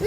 เ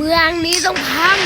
มืองนี้ต้องพัง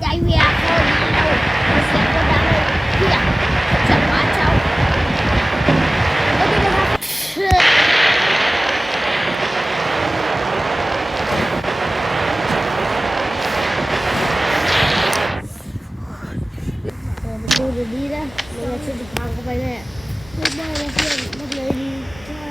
ใจเวียคนเราเสียงก็ดังเลยเพี้ยจับมาเจ้าก็จะมาเชื่อเออประตูเดี๋ยวนี้นะไม่งั้นฉันจะพังเข้าไปแน่ไม่ได้นะเพื่อน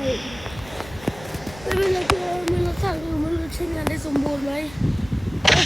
ไม่เป็นไรเพื่อนไม่รู้ทางอยู่ไม่รู้ใช้งานได้สมบูรณ์ไหมเอ้ย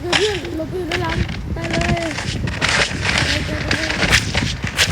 เดี๋ยวเพื่อนเราไปอยู่ด้านหลังไปเลยไปเจอกันเลย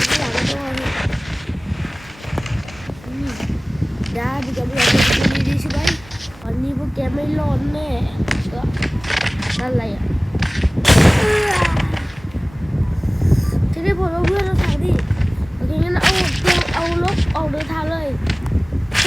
ด้านหลังกันก่อนอืมดาดีกับเราเป็นคนดีใช่ไหมวันนี้พวกแกไม่รอดแน่ก็นั่นอะไรอะ ดิโอเคงั้นเอาเอาเอาลบออกเดินทางเลย โอเค